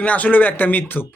তুমি আসলে একটা মিথ্যুক।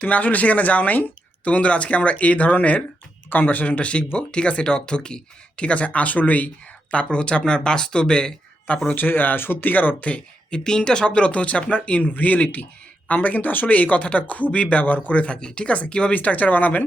তুমি আসলে সেখানে যাও নাই। তো বন্ধুরা, আজকে আমরা এই ধরনের কনভারসেশনটা শিখব। ঠিক আছে, এটা অর্থ কী? ঠিক আছে, আসলেই। তারপর হচ্ছে আপনার বাস্তবে, তারপর হচ্ছে সত্যিকার অর্থে। এই তিনটা শব্দের অর্থ হচ্ছে আপনার ইন রিয়েলিটি আমরা কিন্তু আসলে এই কথাটা খুবই ব্যবহার করে থাকি। ঠিক আছে, কীভাবে স্ট্রাকচার বানাবেন?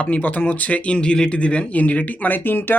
আপনি প্রথম হচ্ছে ইন রিয়েলিটি দিবেন। ইন রিয়েলিটি মানে তিনটা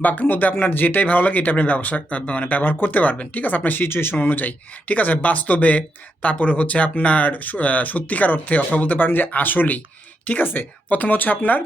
বাক্যের মধ্যে আপনার যেটাই ভালো লাগে এটা আপনি ব্যবসা মানে ব্যবহার করতে পারবেন। ঠিক আছে? আপনার সিচুয়েশন অনুযায়ী। ঠিক আছে? বাস্তবে তারপরে হচ্ছে আপনার সত্যিকার অর্থে অথবা বলতে পারেন যে আসলেই। ঠিক আছে? প্রথম হচ্ছে আপনার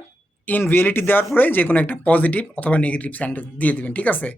ইন রিয়েলিটি দেওয়ার পরে যে কোনো একটা পজিটিভ অথবা নেগেটিভ স্যান্ডেল দিয়ে দেবেন। ঠিক আছে?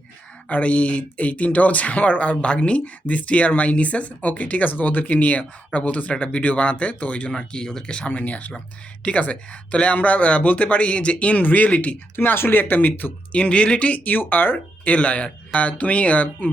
আর এই এই তিনটা হচ্ছে আমার, আর ভাগ্নি দিস থ্রি আর মাই নিসেস ওকে ঠিক আছে, তো ওদেরকে নিয়ে ওরা বলতেছিল একটা ভিডিও বানাতে, তো ওই জন্য আর কি ওদেরকে সামনে নিয়ে আসলাম। ঠিক আছে, তাহলে আমরা বলতে পারি যে ইন রিয়েলিটি তুমি আসলে একটা মিথ্যুক। In reality you are a liar তুমি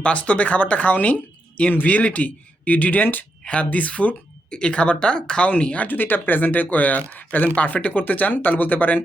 বাস্তবে খাবারটা খাওনি in reality you didn't have this food এই খাবারটা খাওনি। আর যদি এটা প্রেজেন্টে প্রেজেন্ট পারফেক্টে করতে চান, তাহলে বলতে পারেন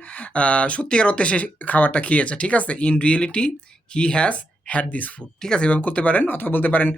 সত্যিকার অর্থে সে খাবারটা খেয়েছে। ঠিক আছে in reality he has had this food ঠিক আছে? এভাবে করতে পারেন অথবা বলতে পারেন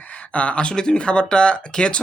আসলে তুমি খাবারটা খেয়েছ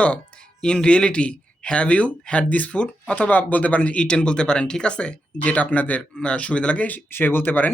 in reality have you had this food অথবা বলতে পারেন যে ইটেন বলতে পারেন, ঠিক আছে? যেটা আপনাদের সুবিধা লাগে, সে বলতে পারেন।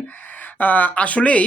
আসলেই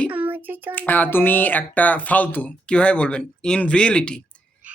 তুমি একটা ফালতু, কীভাবে বলবেন? In reality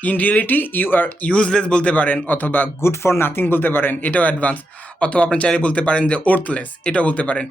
in reality you are useless বলতে পারেন, অথবা গুড ফর নাথিং বলতে পারেন, এটাও অ্যাডভান্স অথবা আপনি চাইলে বলতে পারেন যে ওর্থলেস এটাও বলতে পারেন।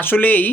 আসলেই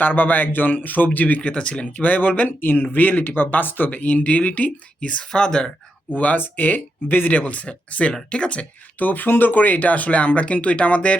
তার বাবা একজন সবজি বিক্রেতা ছিলেন। কীভাবে বলবেন? ইন রিয়েলিটি বা বাস্তবে in reality his father was a vegetable seller ঠিক আছে? তো সুন্দর করে এটা আসলে আমরা কিন্তু এটা আমাদের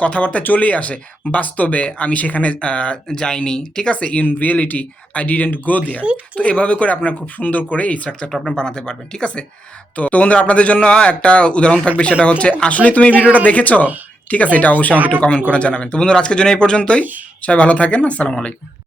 কথাবার্তা চলেই আসে। বাস্তবে আমি সেখানে আহ, যাইনি ঠিক আছে? In reality I didn't go there তো এভাবে করে আপনার খুব সুন্দর করে এই স্ট্রাকচারটা আপনি বানাতে পারবেন ঠিক আছে? তো তো বন্ধুরা আপনাদের জন্য একটা উদাহরণ থাকবে সেটা হচ্ছে আসলে তুমি ভিডিওটা দেখেছ? ঠিক আছে এটা অবশ্যই আমাকে একটু কমেন্ট করে জানাবেন। তো বন্ধুরা আজকের জন্য এই পর্যন্তই। সবাই ভালো থাকেন আসসালামু আলাইকুম।